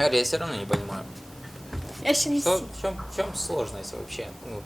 Гарри, я все равно не понимаю. Я ще не Что, в, чем, в чем сложность вообще? Ну,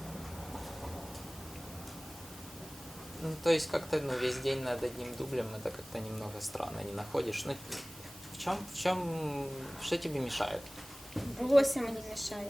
ну, то есть как-то ну, весь день над одним дублем это как-то немного странно, не находишь. Ну, чем, в чем, что тебе мешает? Волосся мені мішає.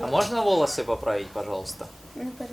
А можно волосы поправить, пожалуйста? Не бере.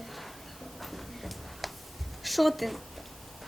Що ти?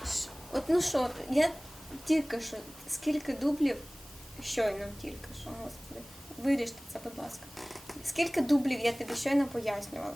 Ш- От ну що, я тільки що, скільки дублів, щойно тільки що, господи, виріште це, будь ласка. Скільки дублів я тобі щойно пояснювала?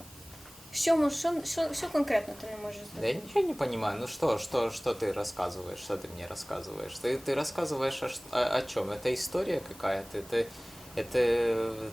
Що, мож- що, що, що конкретно ти не можеш Да я зробити? ничего не понимаю. Ну что, что, что ты рассказываешь, что ты мне рассказываешь? Ты, ты рассказываешь о, ш- о, о чем? Это история какая-то? Это, это,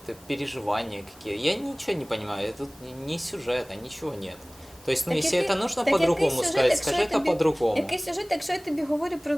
это переживания какие? Я ничего не понимаю. Тут ни сюжета, ничего нет. То есть, ну, Так если який- это нужно так по-другому який сюжет, сказать, якщо скажи я это тобі- по-другому. Який сюжет, якщо я тобі говорю про.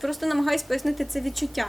Просто намагаюсь пояснити це відчуття.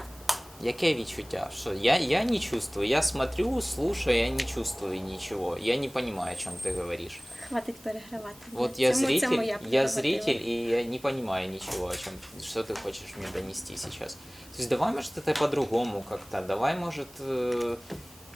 Яке відчуття? Що я, я не чувствую. Я смотрю, слушаю, я не чувствую ничего. Я не понимаю, о чем ты говоришь. Хватить перегравати. Вот Це я мо- це зритель, моя я прерогатива. зритель, и я не понимаю ничего, о чем, что ты хочешь мне донести сейчас. То есть давай, может, это по-другому как-то, давай, может, э,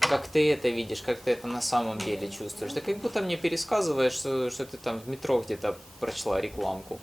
как ты это видишь, как ты это на самом деле чувствуешь. Ты как будто мне пересказываешь, что, что ты там в метро где-то прочла рекламку.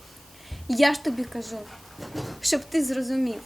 Я ж тобі кажу, щоб ти зрозумів.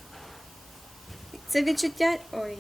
Це відчуття. Ой.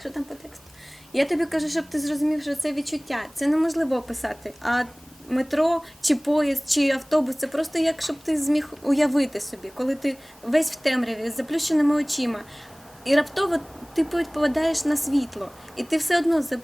Що там по тексту? Я тобі кажу, щоб ти зрозумів, що це відчуття. Це неможливо описати. А метро, чи поїзд, чи автобус це просто як щоб ти зміг уявити собі, коли ти весь в темряві з заплющеними очима. І раптово ти попадаєш на світло, і ти все одно з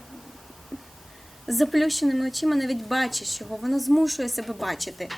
заплющеними очима навіть бачиш його, воно змушує себе бачити.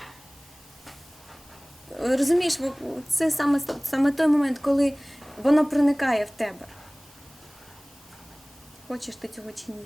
Розумієш, це саме, саме той момент, коли воно проникає в тебе. Хочеш ти цього чи ні?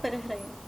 Переграємо.